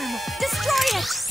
arm! Destroy it!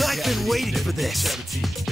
I've been waiting for this.